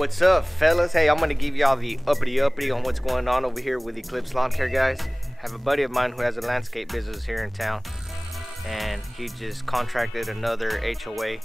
What's up, fellas? Hey, I'm gonna give y'all the uppity uppity on what's going on over here with Eclipse Lawn Care, guys. I have a buddy of mine who has a landscape business here in town, and he just contracted another HOA.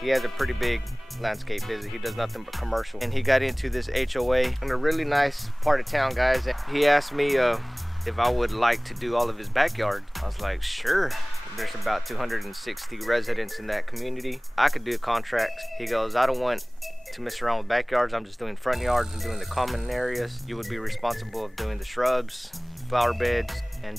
He has a pretty big landscape business. He does nothing but commercial, and he got into this HOA in a really nice part of town, guys. He asked me uh, if I would like to do all of his backyard. I was like, sure. There's about 260 residents in that community. I could do a contract. He goes, I don't want to mess around with backyards. I'm just doing front yards and doing the common areas. You would be responsible of doing the shrubs, flower beds, and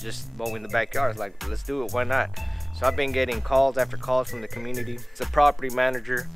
just mowing the backyards. Like, let's do it, why not? So I've been getting calls after calls from the community. The property manager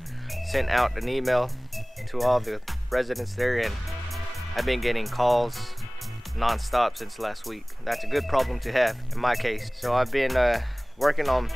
sent out an email to all the residents there and I've been getting calls non-stop since last week. That's a good problem to have in my case. So I've been uh, working on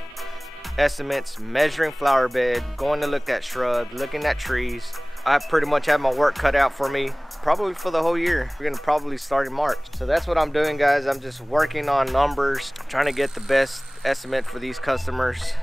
estimates, measuring flower bed, going to look at shrubs, looking at trees, I pretty much have my work cut out for me probably for the whole year. We're gonna probably start in March. So that's what I'm doing guys. I'm just working on numbers, trying to get the best estimate for these customers.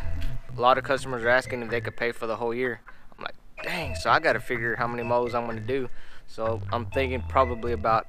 A lot of customers are asking if they could pay for the whole year. I'm like, dang, so I gotta figure how many mows I'm gonna do. So I'm thinking probably about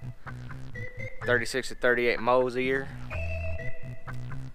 36 to 38 mows a year.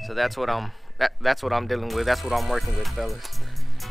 So that's what I'm that, that's what I'm dealing with. That's what I'm working with, fellas.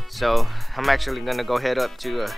So I'm actually gonna go head up to uh,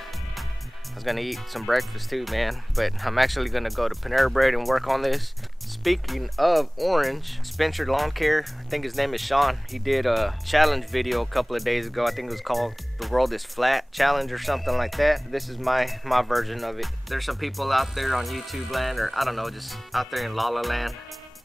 was gonna eat some breakfast too, man. But I'm actually gonna go to Panera Bread and work on this. Speaking of orange, Spencer Lawn Care, I think his name is Sean. He did a challenge video a couple of days ago. I think it was called The World is Flat Challenge or something like that. This is my, my version of it. There's some people out there on YouTube land or I don't know, just out there in La La Land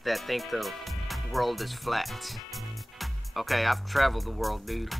that think the world is flat. Okay, I've traveled the world, dude.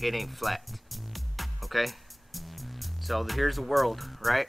It ain't flat. Okay? So here's the world, right?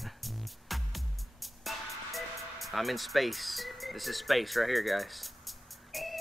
I'm in space. This is space right here, guys.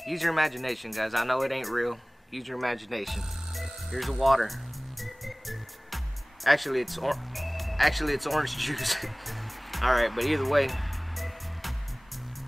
Use your imagination, guys. I know it ain't real. Use your imagination. Here's the water. Actually, it's or actually it's orange juice. All right, but either way,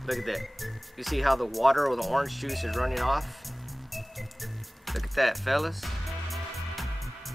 look at that. You see how the water or the orange juice is running off? That, fellas.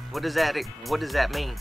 What does that what does that mean?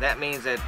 that means that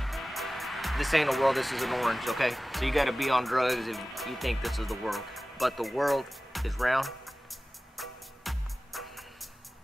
this ain't a world, this is an orange, okay? So you gotta be on drugs if you think this is the world. But the world is round.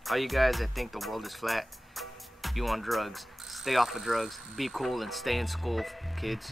All you guys that think the world is flat, you on drugs. Stay off of drugs, be cool, and stay in school, kids.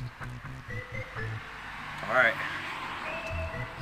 Alright.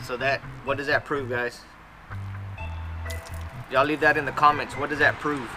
So that, what does that prove, guys? Y'all leave that in the comments. What does that prove?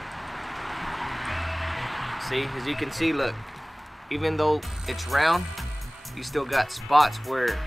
See, as you can see, look, even though it's round, you still got spots where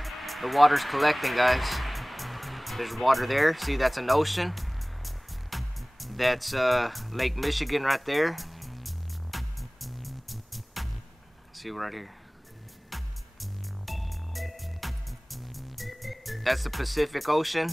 the water's collecting, guys. There's water there. See, that's an ocean. That's uh, Lake Michigan right there. See right here. That's the Pacific Ocean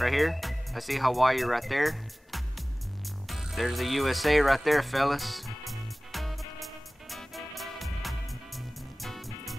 right here. I see Hawaii right there. There's the USA right there, fellas.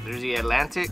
There's the Atlantic.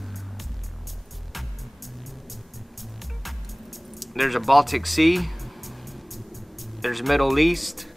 There's a Baltic Sea. There's Middle East.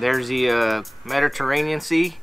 There's the uh, Mediterranean Sea,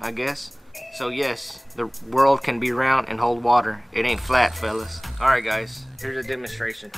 I guess. So yes, the world can be round and hold water. It ain't flat, fellas. All right, guys, here's a demonstration.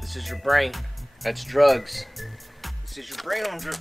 This is your brain. That's drugs. This is your brain on drugs.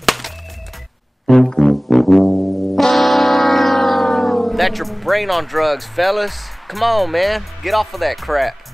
That's your brain on drugs, fellas. Come on, man. Get off of that crap.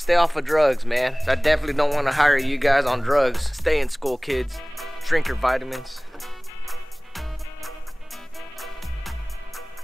Stay off of drugs, man. I definitely don't want to hire you guys on drugs. Stay in school, kids. Drink your vitamins.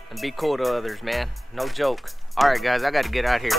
And be cool to others, man. No joke. All right, guys, I got to get out here.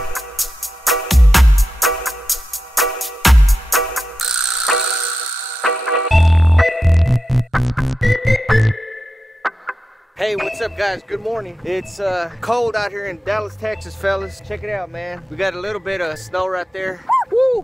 Hey, what's up guys? Good morning. It's uh, cold out here in Dallas, Texas, fellas. Check it out, man. We got a little bit of snow right there. Woo!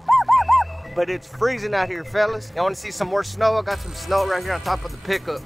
But it's freezing out here, fellas. Y'all wanna see some more snow? I got some snow right here on top of the pickup.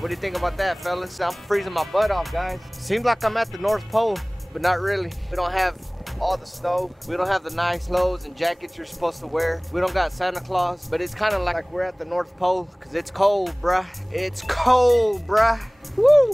What do you think about that, fellas? I'm freezing my butt off, guys. Seems like I'm at the North Pole. but not really. We don't have all the snow. We don't have the nice clothes and jackets you're supposed to wear. We don't got Santa Claus, but it's kind of like we're at the North Pole because it's cold, bruh. It's cold, bruh. Woo!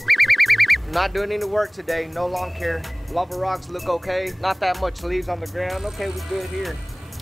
Not doing any work today, no lawn care. Lava rocks look okay. Not that much leaves on the ground. Okay, we good here.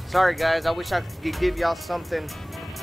Sorry guys, I wish I could give y'all something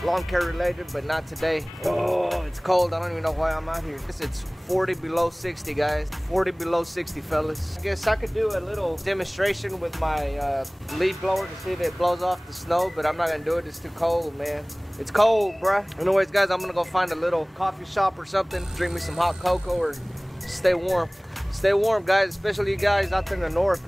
lawn care related, but not today. Oh, it's cold. I don't even know why I'm out here. It's 40 below 60, guys. 40 below 60, fellas. I guess I could do a little demonstration with my uh, leaf blower to see if it blows off the snow, but I'm not gonna do it. It's too cold, man. It's cold, bruh. Anyways, guys, I'm gonna go find a little coffee shop or something, drink me some hot cocoa or stay warm. Stay warm, guys, especially you guys out there in the north,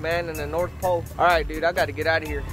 man, in the North Pole. All right, dude, I gotta get out of here.